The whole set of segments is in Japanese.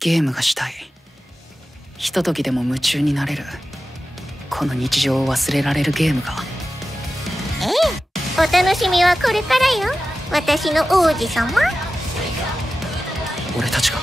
ゲームがしたい。ひとときでも夢中になれる。この日常を忘れられるゲームが。ええ。お楽しみはこれからよ。私の王子様。俺たちが。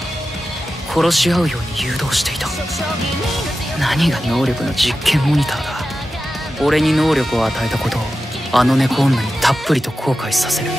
殺し合うように誘導していた。何が能力の実験モニターだ。俺に能力を与えたことをあの猫女にたっぷりと後悔させる。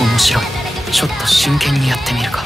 面白い。ちょっと真剣にやってみるか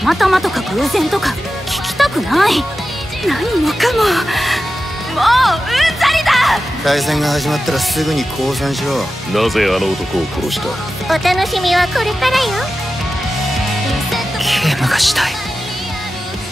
たまたまとか偶然とか聞きたくない。何もかも。もううんざりだ。対戦が始まったらすぐに降参しろ。なぜあの男を殺した？お楽しみはこれからよ。ゲームがしたい。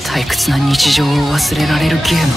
退屈な日常を忘れられるゲームを